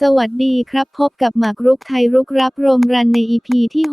สวัสดีครับพบกับหมากรุกไทยรุกรับโรมรันใน EP ที่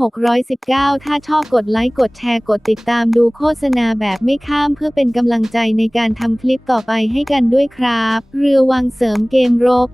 619 ถ้าชอบกดไลค์กดแชร์กดติดตามดูโฆษณาแบบไม่ข้ามเพื่อเป็นกำลังใจในการทำคลิปต่อไปให้กันด้วยครับ เรือวางเสริมเกมรบ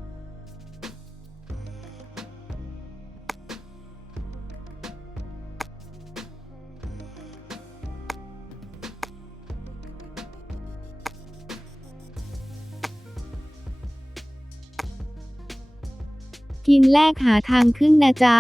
กินแลกหาทางขึ้นนะจ๊ะ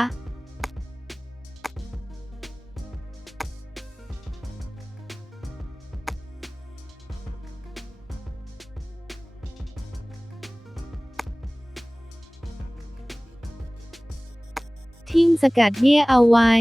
ทิ่มสกัดเบี้ยเอาไว้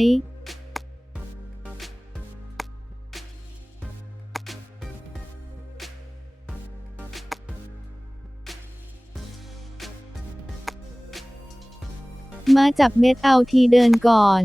มาจับเม็ดเอาทีเดินก่อน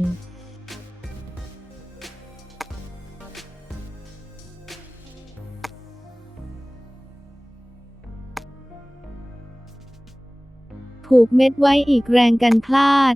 ผูกเม็ดไว้อีกแรงกันพลาด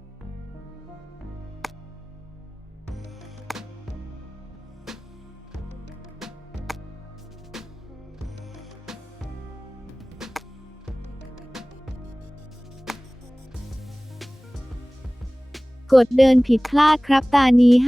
กดเดินผิดพลาดครับตานี้ 555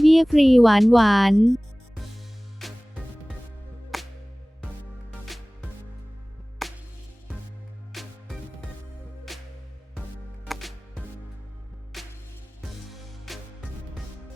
เบี้ยฟรีหวานหวาน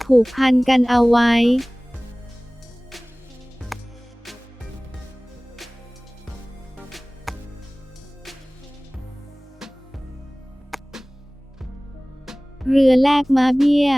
ผูกพันกันเอาไว้เรือแลกมาเบี้ย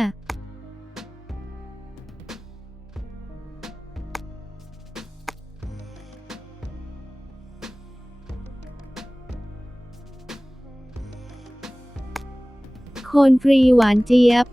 โคนฟรีหวานเจี๊ยบ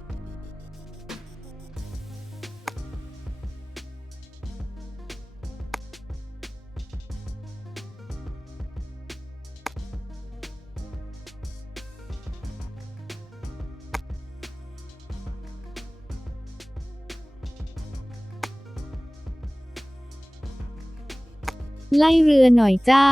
ไล่เรือหน่อยจ้า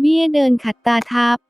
เบี้ยเดินขัดตาทับ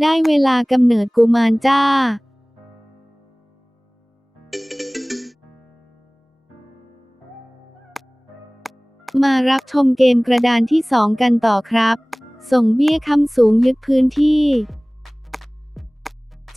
ได้เวลากำเนิดกุมารจ้า มารับชมเกมกระดานที่ 2 กันต่อครับ ส่งเบี้ยคำสูงยึดพื้นที่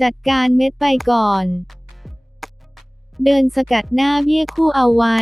จัดการเม็ดไปก่อน เดินสกัดหน้าเบี้ยคู่เอาไว้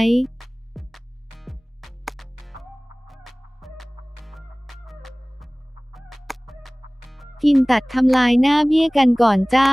กินตัดทำลายหน้าเบี้ยกันก่อนจ้า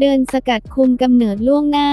เดินสกัดคุมกำเนิดล่วงหน้า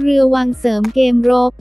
เรือวางเสริมเกมรบ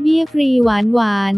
เบี้ยฟรีหวานหวาน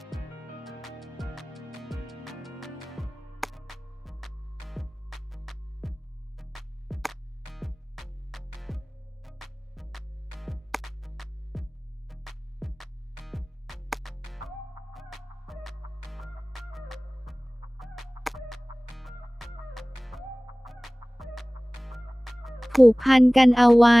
ผูกพันกันเอาไว้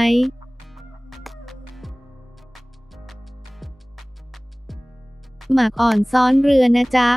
หมากอ่อนซ้อนเรือนะจ๊ะ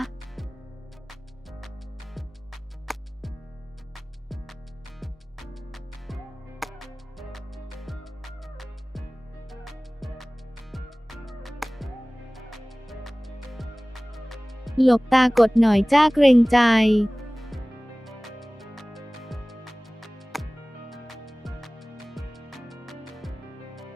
หลบตากดหน่อยจ้าเกรงใจ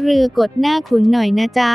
เรือกดหน้าขุนหน่อยนะจ๊ะ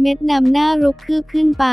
เม็ดนำหน้ารุกคืบขึ้นไป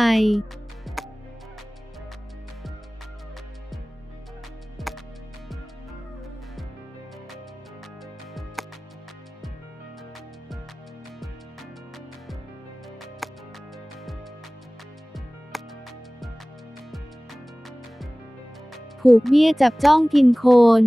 ผูกเบี้ยจับจ้องกินโคน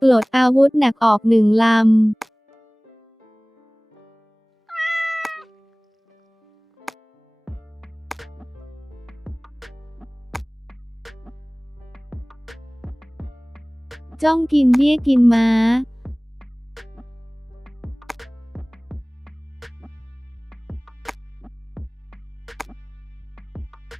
ปลดอาวุธหนักออกหนึ่งลำ จ้องกินเบี้ยกินม้า